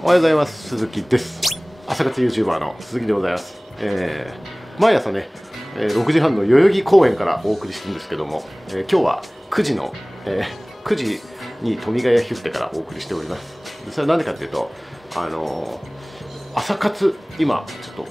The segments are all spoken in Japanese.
おはようございます。鈴木です。朝活 YouTuber の鈴木でございます、えー、毎朝ね、え、6時半の代々木公園からお送りしてるんですけども、えー、今日は9時の、えー、9時に富ヶ谷ヒュッテからお送りしております。それは何でかっていうとあの朝活今ちょっ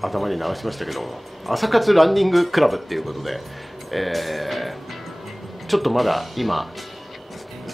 と頭に流しましたけども朝活ランニングクラブっていうことで、えー、ちょっとまだ今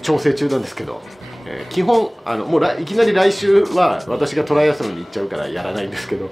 調整中なんですけどえー、基本あのもういきなり来週は私がトライアスロンに行っちゃうからやらないんですけど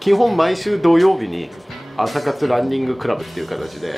基本毎週土曜日に朝活ランニングクラブっていう形で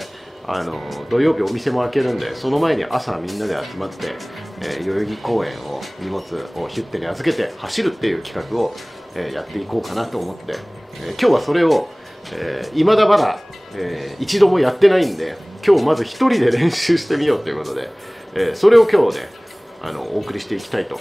あの土曜日お店も開けるんでその前に朝みんなで集まって、えー、代々木公園を荷物をヒュッテに預けて走るっていう企画を、えー、やっていこうかなと思って、え今日はそれをえー、未だまだ、えー、一度もやってないんで今日まず1人で練習してみようということで、えー、それを今日ねあのお送りしていきたいと。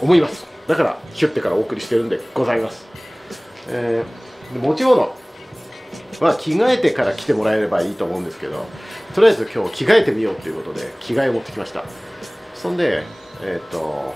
思います。だからヒュッてからお送りしてるんでございます、えー、もちろんのまあ、着替えてから来てもらえればいいと思うんですけどとりあえず今日着替えてみようということで着替えを持ってきました。そんでえっ、ー、と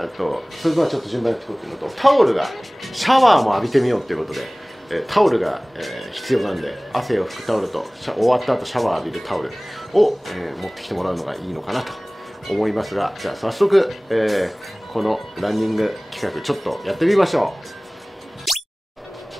えっとそれではちょっと順番に作ってみるとタオルがシャワーも浴びてみようということで、えタオルが、えー、必要なんで汗を拭くタオルと終わった後シャワー浴びるタオルを、えー、持ってきてもらうのがいいのかなと思いますがじゃあ早速、えー、このランニング企画ちょっとやってみましょ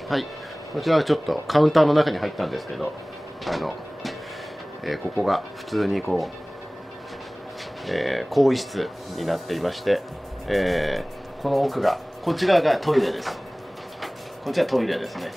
う。はいこちらはちょっとカウンターの中に入ったんですけどあの、えー、ここが普通にこう、えー、更衣室になっていまして、えー、この奥がこっち側がトイレです。こっちはトイレですね。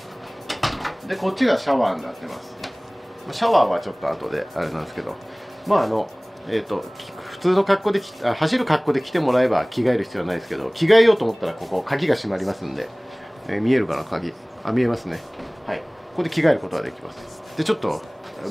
でこっちがシャワーになってます。シャワーはちょっと後であれなんですけどまああのえーと、普通の格好であ走る格好で来てもらえば着替える必要はないですけど着替えようと思ったらここ鍵が閉まりますんで、えー、見えるかな鍵。あ見えますね。はい。ここで着替えることができます。でちょっと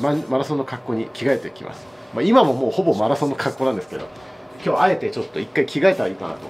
ママラソンの格好に着替えてきます、まあ、今ももうほぼマラソンの格好なんですけど今日あえてちょっと一回着替えたらいいかなと。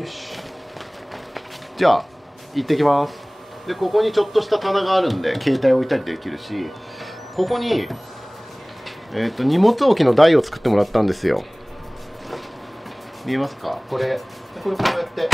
よし。じゃあ行ってきます。でここにちょっとした棚があるんで携帯置いたりできるしここにえっ、ー、と荷物置きの台を作ってもらったんですよ。見えますか？これ。これこうやって。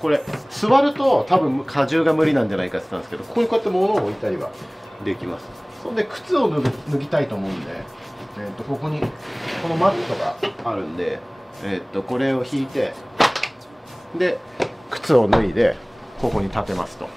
これ座ると多分荷重が無理なんじゃないかって言ったんですけどここにこうやって物を置いたりはできます。そんで靴を脱脱ぎたいと思うんで、えー、とここにこのマットがあるんで、えー、とこれを引いてで靴を脱いでここに立てますと。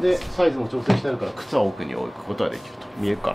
でサイズも調整してあるから靴は奥に置くことができると。見えるか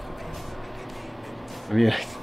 見えないです。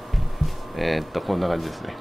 えー、っとこんな感じですね。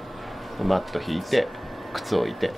マット引いて靴を置いて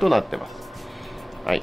となってます。はい。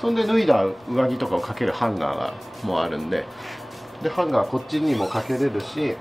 そんで脱いだ上着とかをかけるハンガーがもうあるんででハンガーこっちにもかけれるし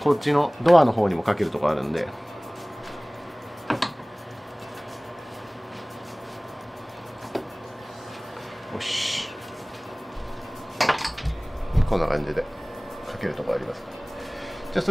こっちのドアの方にもかけるとこあるんで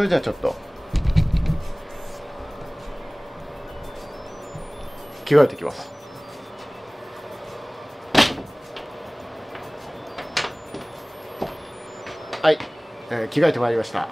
それじゃあちょっと着替えてきます。はい、えー、着替えてまいりました。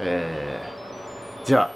えー、じゃあ、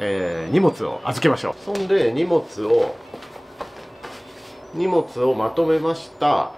えー、荷物を預けましょう。そんで荷物を荷物をまとめました。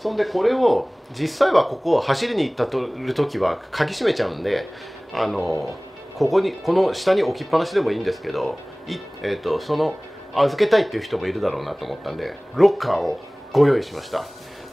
そんでこれを実際はここを走りに行ったとる時は鍵閉めちゃうんであのここにこの下に置きっぱなしでもいいんですけどい、えーと、その預けたいっていう人もいるだろうなと思ったんでロッカーをご用意しました。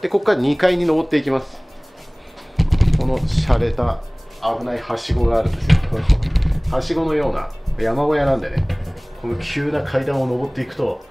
でここから2階に登っていきます。この洒落た危ないはしごがあるんですよ。はしごのような山小屋なんでねこの急な階段を登っていくと、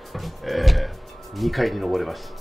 えー、2階に登れます。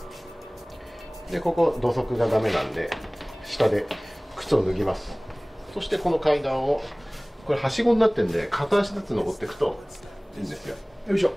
でここ土足がダメなんで下で靴を脱ぎます。そしてこの階段をこれはしごになってるんで片足ずつ登っていくといいんですよ。よいしょ、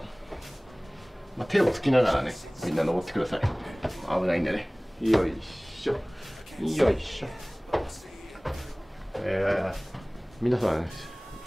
まあ、手をつきながらねみんな登ってください。危ないんでね。よいしょ。よいしょ。えー、皆さん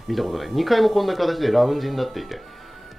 見たことない。2階もこんな形でラウンジになっていて、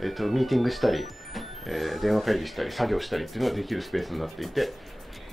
えーと、ミーティングしたり、えー、電話会議したり作業したりっていうのができるスペースになっていて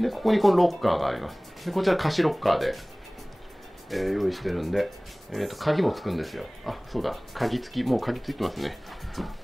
でここにこのロッカーがあります。でこちら貸しロッカーでえー、用意してるんで、えーと、鍵もつくんですよ。あそうだ。鍵付き。もう鍵ついてますね。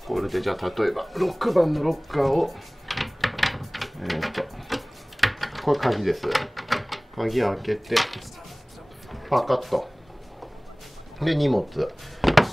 これでじゃあ例えば6番のロッカーをえっ、ー、とこれ鍵です。鍵開けてパカッと。で荷物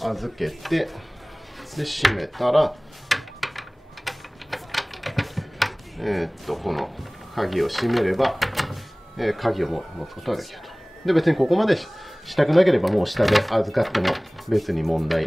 預けてで閉めたらえー、っとこの鍵を閉めれば、えー、鍵を持つことができると。で別にここまでしたくなければもう下で預かっても別に問題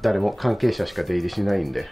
誰も関係者しか出入りしないんで、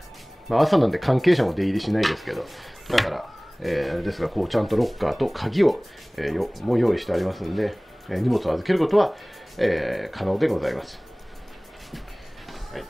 まあ、朝なんで関係者も出入りしないですけど。だから、えー、ですがこうちゃんとロッカーと鍵を、えー、よも用意してありますんで、えー、荷物を預けることは、えー、可能でございます、はい、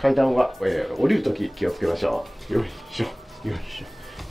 階段は、えー、降りるとき気をつけましょう。よいしょ。よいし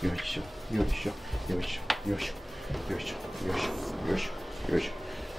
ょ。よいしょ。よいしょ。よいしょ。よいしょ。よいしょ。よいしょ。よいしょ。よいしょ。よいしょ。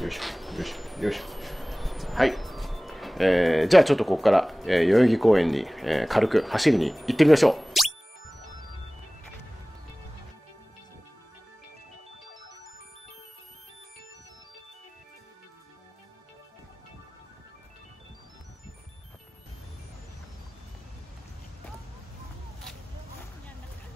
よいしょよいしょよいしょ。はい、えー、じゃあちょっとここから、えー、代々木公園に、えー、軽く走りに行ってみましょう。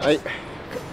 はい、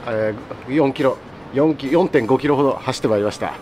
えー、4キロ。4.5キロほど走ってまいりました。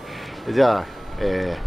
じゃあ、え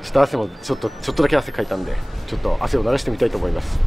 ー、ちょっと汗もちょっとちょっとだけ汗かいたんでちょっと汗を流してみたいと思います。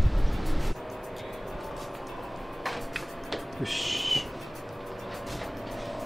よし。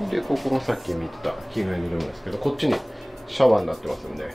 でここがさっき見た着替えのルームですけどこっちにシャワーになってますんで、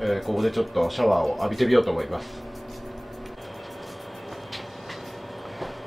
えー、ここでちょっとシャワーを浴びてみようと思います。よ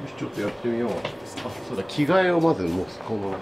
しちょっとやってみよう。あそうだ着替えをまずもうこの。ままよ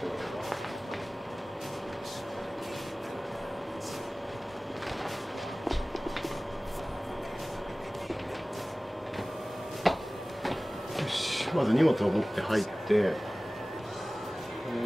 しまず荷物を持って入って。よい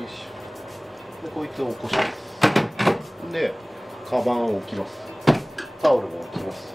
しょ。でこいつを起こしますでカバンを置きます。タオルも置きます。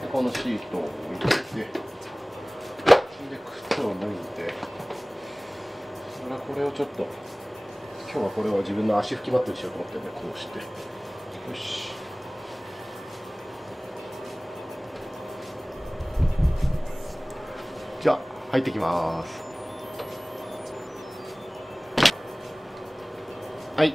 でこのシートを置いて。で靴を脱いで。それはこれをちょっと今日はこれを自分の足拭きマットにしようと思ってねこうして。よし。じゃあ入ってきます。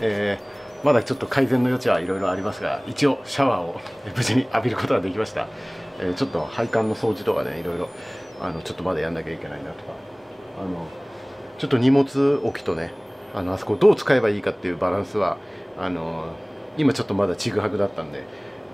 えー、まだちょっと改善の余地はいろいろありますが一応シャワーを無事に浴びることができました、えー、ちょっと配管の掃除とかねいろいろあのちょっとまだやんなきゃいけないなとか。あのちょっと荷物置きとねあのあそこどう使えばいいかっていうバランスはあの今ちょっとまだちぐはぐだったんで、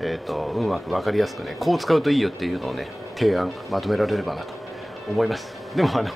えーと、うまく分かりやすくねこう使うといいよっていうのをね提案まとめられればなと思います。でもあの、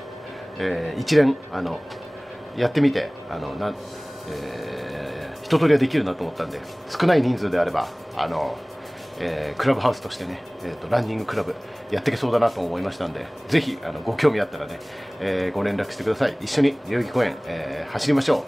えー、一連あのやってみてあの、えー、一通りはできるなと思ったんで少ない人数であればあのえー、クラブハウスとしてね、えーと、ランニングクラブやっていけそうだなと思いましたんでぜひあのご興味あったらね、えー、ご連絡してください。一緒に代々木公園、えー、走りましょ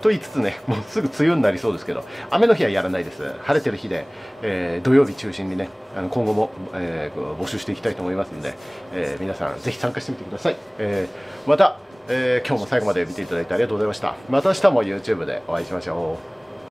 う。と言いつつねもうすぐ梅雨になりそうですけど雨の日はやらないです。晴れてる日で、え土曜日中心にねあの今後も、え募集していきたいと思いますので、え皆さんぜひ参加してみてください、えまた、え今日も最後まで見ていただいてありがとうございました。また明日も YouTube でお会いしましょう。